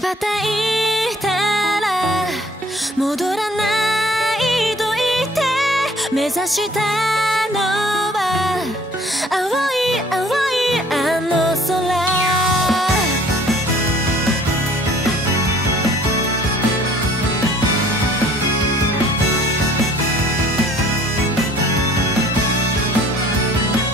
羽ばたいたら戻らないと言って目指したのは青い青いあの空。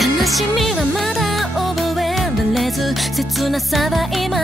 悲しみはまだ覚えられず切なさは今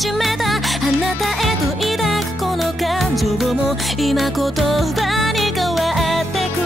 始めた。あなたへと抱くこの感情も今言葉に変わってく。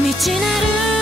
道なる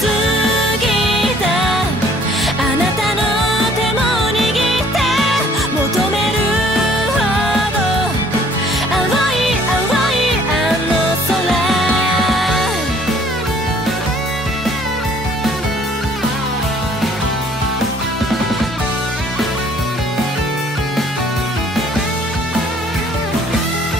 soon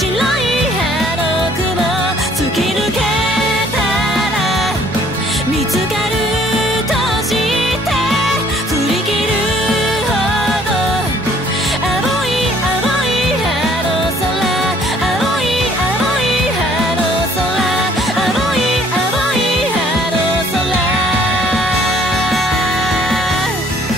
勤劳